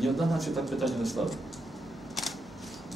Ні одна нація так питання не ставить.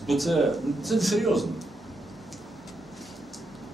Бо це, це не серйозно.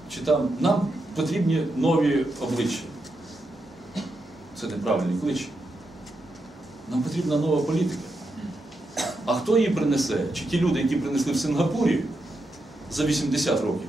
Чи там нам потрібні нові обличчя. Це неправильний клич. Нам потрібна нова політика. А хто її принесе? Чи ті люди, які принесли в Сингапурі за 80 років?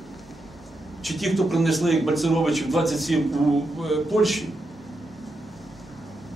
Чи ті, хто принесли як Бальцеровичів 27 у е, Польщі?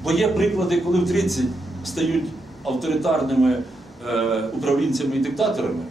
Бо є приклади, коли в 30 стають авторитарними е, управлінцями і диктаторами,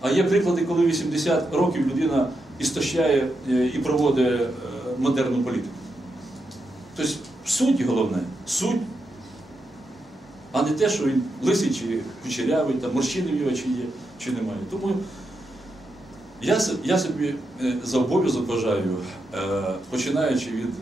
а є приклади, коли 80 років людина істощає е, і проводить е, модерну політику. Тобто суть головне, суть, а не те, що він лисий чи кучерявий, там морщини в його чи є, чи немає. Тому я, я собі е, за обов'язок вважаю, починаючи від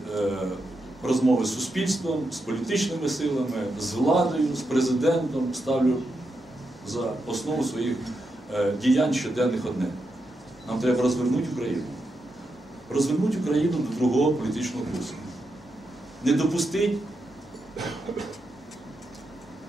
розмови з суспільством, з політичними силами, з владою, з президентом, ставлю за основу своїх е, діянь щоденних одне. Нам треба розвернути Україну. Розвернути Україну до другого політичного курсу. Не допустити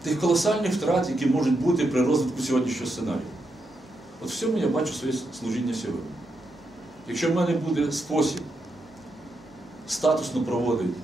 тих колосальних втрат, які можуть бути при розвитку сьогоднішнього сценарію. От в цьому я бачу своє служіння сьогодні. Якщо в мене буде спосіб статусно проводити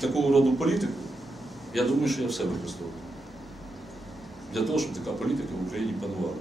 такого роду політику, я думаю, що я все використовую. Для того, щоб така політика в Україні панувала.